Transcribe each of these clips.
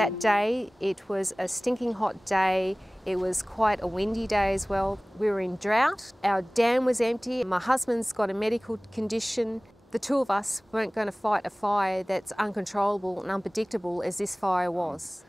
that day. It was a stinking hot day. It was quite a windy day as well. We were in drought. Our dam was empty. My husband's got a medical condition. The two of us weren't going to fight a fire that's uncontrollable and unpredictable as this fire was.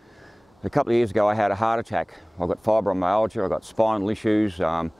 A couple of years ago I had a heart attack. I've got fibromyalgia, I've got spinal issues, um,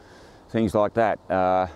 things like that. Uh,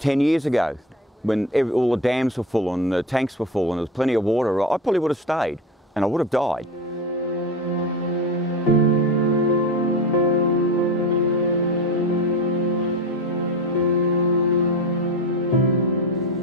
10 years ago, when every, all the dams were full and the tanks were full and there was plenty of water, I probably would have stayed and I would have died.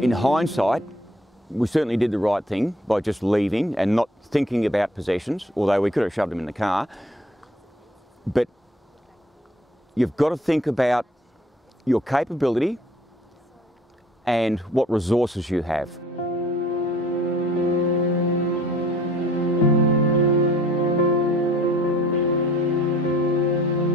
In hindsight, we certainly did the right thing by just leaving and not thinking about possessions, although we could have shoved them in the car. But you've got to think about your capability and what resources you have.